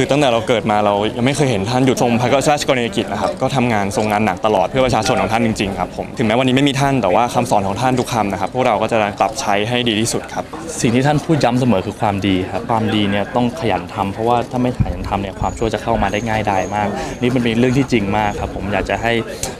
คือตั้งแต่เราเกิดมาเรายังไม่เคยเห็นท่านหยุดทรงพระราชกรณียกิจนะครับก็ทำงานทรงงานหนักตลอดเพื่อประชาชนของท่านจริงๆครับผมถึงแม้วันนี้ไม่มีท่านแต่ว่าคำสอนของท่านทุกคำนะครับพวกเราก็จะปรับใช้ให้ดีที่สุดครับ สิ่งที่ท่านพูดย้ำเสมอคือความดีครับความดีเนี่ยต้องขยันทำเพราะว่าถ้าไม่ขยันทำเนี่ยความชั่วจะเข้ามาได้ง่ายดายมาก นี่มันเป็นเรื่องที่จริงมากครับผมอยากจะให้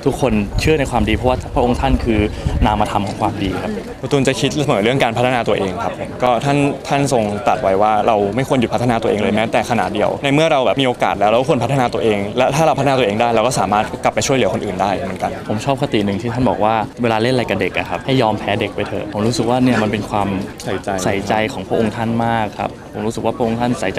ทุกคนเชื่อในความดีเพราะว่าพระองค์ท่านคือนามธรรมของความดีครับ ประตูนจะคิดเสมอเรื่องการพัฒนาตัวเองครับผมก็ท่านท่านทรงตรัดไว้ว่าเราไม่ควรหยุดพัฒนาตัวเองเลยแม้แต่ขนาดเดียว ในเมื่อเราแบบมีโอกาสแล้วเราก็ควรพัฒนาตัวเอง และถ้าเราพัฒนาตัวเองได้เราก็สามารถกลับไปช่วยเหลือคนอื่นได้เหมือนกัน ผมชอบคติหนึ่งที่ท่านบอกว่าเวลาเล่นอะไรกับเด็กอะครับให้ยอมแพ้เด็กไปเถอะผมรู้สึกว่าเนี่ยมันเป็นความใส่ใจใส่ใจของพระองค์ท่านมากครับผมรู้สึกว่าพระองค์ท่านใส่ใจ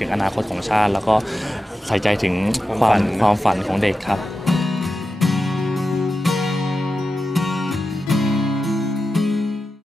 ถึงอนาคตของชาติ แล้วก็ใส่ใจถึงความความฝันของเด็กครับ